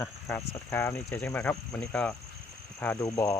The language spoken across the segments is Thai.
นะครับสวัสดีครับนี่เจเช่นมาครับ วันนี้ก็พาดูบ่อ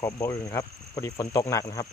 กบบ่ออึ่งครับพอดีฝนตกหนักนะครับ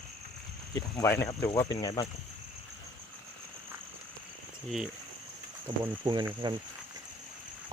ที่ทำไว้นะครับ ดูว่าเป็นไงบ้าง ที่ตำบลภูเงินกัน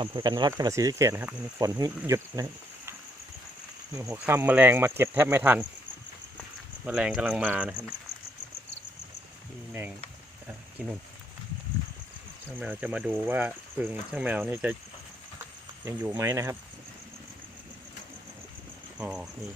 อำเภอกันรักจังหวัดศรีสะเกษนะครับฝนหยุดนะหัวค่ำแมลงมาเก็บแทบไม่ทันแมลงกำลังมานะครับนี่แมงอะกินนุ่นช่างแมวจะมาดูว่าอึงช่างแมวนี่จะ ยังอยู่ไหมนะครับอ๋อนี่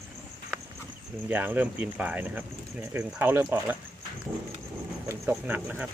อึ่งยางเริ่มปีนป่ายนะครับเนี่ยเอึ่งเผาเริ่มออกแล้วฝนตกหนักนะครับ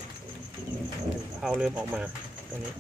อึ่งเผาเริ่มออกมาตรงนี้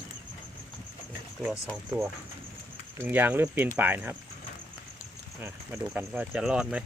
ตัวสองตัวอึ่งยางเริ่มปีนป่ายนะครับมาดูกันว่าจะรอดไหม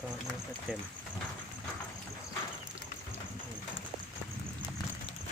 ก็ไม่ค่อยเต็ม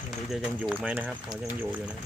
ไม่รู้จะยังอยู่ไหมนะครับเขายังอยู่อยู่นะ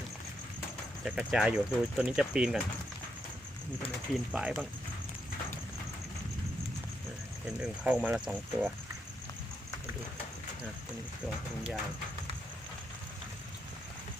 จะกระจายอยู่ดูตัวนี้จะปีนกันมีตัวไหนปีนป่ายบ้างอะเห็นอึ่งเข้ามาละสองตัวมาดูอะตัวนี้ตัวอึ่งยาว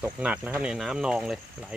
ตกหนักนะครับเนี่ยน้ำนองเลยไหล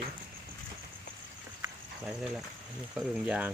ไหลเลยแหละอันนี่ก็อึ่งยาง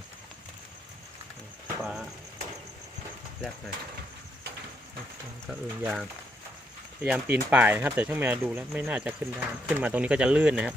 อะฟ้าแลบหน่อยอะอันนี้ก็อึ่งยางพยายามปีนป่ายนะครับ แต่ช่างแมวดูแล้วไม่น่าจะขึ้นได้ขึ้นมาตรงนี้ก็จะลื่นนะครับ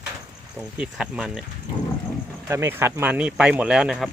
ตรงที่ขัดมันเนี่ย ถ้าไม่ขัดมันนี่ไปหมดแล้วนะครับ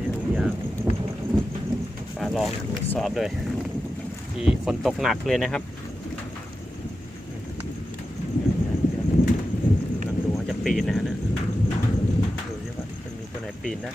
นี่ลุงยางฝาลองตรวจสอบเลยที่ฝนตกหนักเลยนะครับลังดูว่าจะปีนนะฮะนะดูสิว่าจะมีตัวไหนปีนได้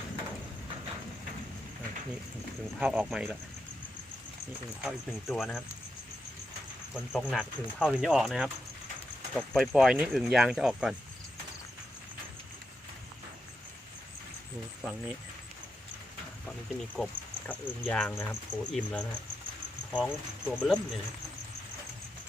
อะนี่ถึงเข้าออกมาอีกแล้วนี่ถึงเข้าอีกหนึ่งตัวนะครับฝนตกหนักถึงเข้าถึงจะออกนะครับ ตกปล่อยๆนี่อึ่งยางจะออกก่อนดูฝั่งนี้ฝั่งนี้จะมีกบกับอึ่งยางนะครับโอ้อิ่มแล้วนะท้องตัวเบิ่มเลยนะ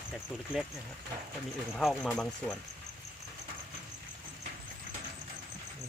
แต่ตัวเล็กๆนะครับก็มีอึ่งเข้าออกมาบางส่วน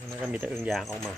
แล้วก็มีแต่อึ่งยางออกมา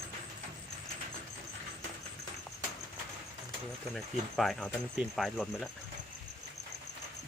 ดูว่าตัวไหนปีนป่ายเอาตอนนั้นปีนป่ายหล่นไปแล้ว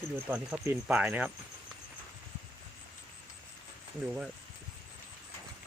จะดูตอนที่เขาปีนป่ายนะครับ ดูว่า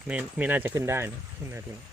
ไม่ไม่น่าจะขึ้นได้นะขึ้นมาทีนี้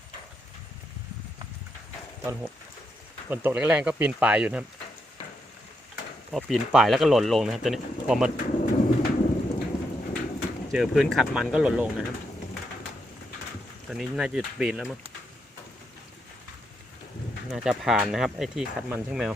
ตอนหัวฝนตกแรงๆก็ปีนป่ายอยู่นะครับ พอปีนป่ายแล้วก็หล่นลงนะครับตัวนี้พอมาเจอพื้นขัดมันก็หล่นลงนะครับ ตอนนี้น่าจะหยุดปีนแล้วมั้งน่าจะผ่านนะครับ ไอ้ที่ขัดมันช่างแมว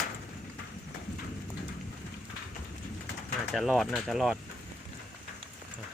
น่าจะรอดน่าจะรอด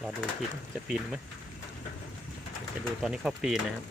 เราดูทีจะปีนไหมจะดูตอนนี้เขาปีนนะครับ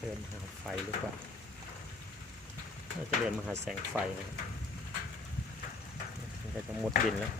เดินหาไฟหรือเปล่าน่าจะเดินมาหาแสงไฟนะครับมันจะมุดดินแล้ว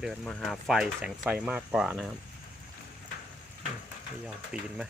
เดินมาหาไฟแสงไฟมากกว่านะครับไม่ยอมปีนไหม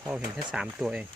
พ่อเห็นแค่สามตัวเอง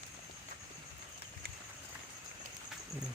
อืม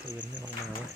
ปืนไม่ออกมาวะ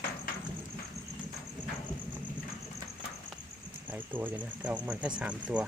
หลายตัวอยู่นะแต่ออกมาแค่สามตัว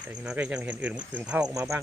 แต่อย่างน้อยก็ยังเห็นอื่นอื่นเผาออกมาบ้าง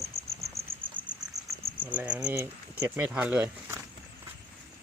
แมลงนี่เก็บไม่ทันเลย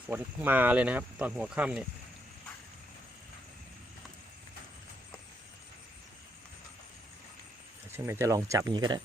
ฝนมาเลยนะครับ ตอนหัวค่ำเนี่ย ช่ไหมจะลองจับอย่างนี้ก็ได้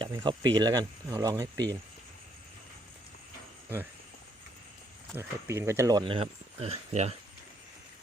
จับให้เขาปีนแล้วกัน เอาลองให้ปีนให้ปีนก็จะหล่นนะครับเดี๋ยว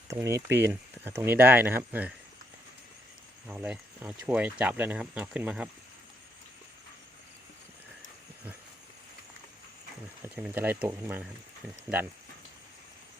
ตรงนี้ปีนตรงนี้ได้นะครับเอาเลย เอาช่วยจับเลยนะครับ เอาขึ้นมาครับอะอะใช่มันจะไล่ตัวขึ้นมานครับ ดัน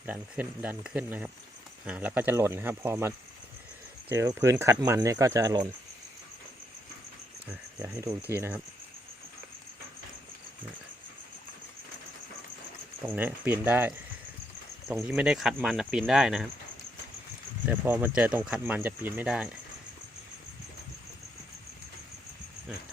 ดันขึ้น ดันขึ้นนะครับ อ่า แล้วก็จะหล่นนะครับ พอมาเจอพื้นขัดมันเนี่ยก็จะหล่น เดี๋ยวให้ดูอีกทีนะครับ ตรงนี้ปีนได้ ตรงที่ไม่ได้ขัดมันนะปีนได้นะครับ แต่พอมาเจอตรงขัดมันจะปีนไม่ได้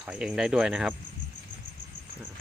ถอยเองได้ด้วยนะครับ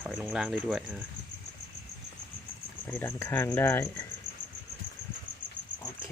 ถอยลงล่างได้ด้วยไปด้านข้างได้ โอเค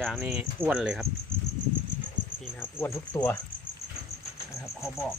ยางนี่อ้วนเลยครับ นี่นะครับอ้วนทุกตัวนะครับเขาบอก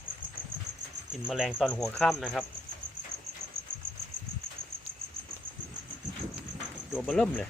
กินแมลงตอนหัวค่ำนะครับ ตัวเบอเริ่มเลย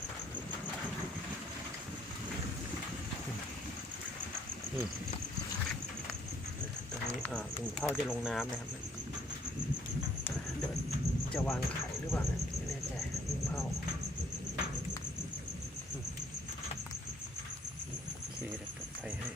ตรงนี้อ่าถึงเท่าจะลงน้ำนะครับจะวางไข่หรือเปล่านะไม่แน่ใจถึงเท่าอืมโอ เคเดี๋ยวเปิดไฟให้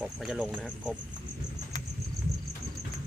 กบก็จะลงนะครับกบ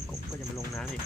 กบก็จะมาลงน้ำอีก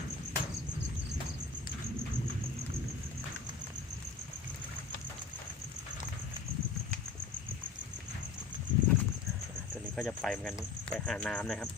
ตัวนี้ก็จะไปเหมือนกันไปหาน้ำนะครับ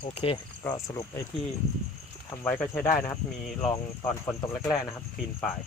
โอเค ก็สรุปไอ้ที่ทำไว้ก็ใช้ได้นะครับ มีลองตอนฝนตกแรกๆนะครับปีนป่าย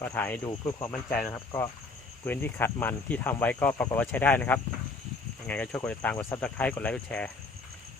ก็ถ่ายให้ดูเพื่อความมั่นใจนะครับ ก็ พื้นที่ขัดมันที่ทำไว้ก็ปรากฏว่าใช้ได้นะครับยังไงก็ช่วยกดติดตามกดซับสไครต์กดไลค์กดแชร์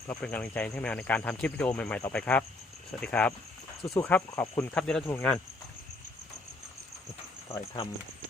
เพื่อเป็นกำลังใจให้แมวในการทำคลิปวิดีโอใหม่ๆต่อไปครับ สวัสดีครับ สู้ๆครับ ขอบคุณครับที่รับชมงาน ต่อยท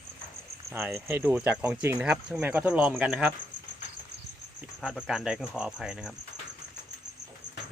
ำถ่ายให้ดูจากของจริงนะครับช่างแมนก็ทดลองเหมือนกันนะครับผิดพลาดประการใดก็ขออภัยนะครับ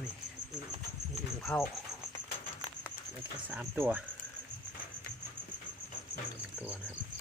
นี่นี่อึ่งเผาสามตัวหนึ่งตัวนะครับ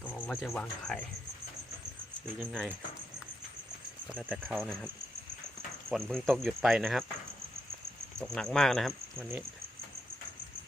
ก็มองว่าจะวางไข่หรือยังไง ก็แล้วแต่เขานะครับฝนเพิ่งตกหยุดไปนะครับ ตกหนักมากนะครับ วันนี้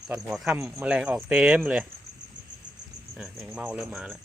ตอนหัวค่ำแมลงออกเต็มเลยอะแมงเม่าเริ่มมาแล้ว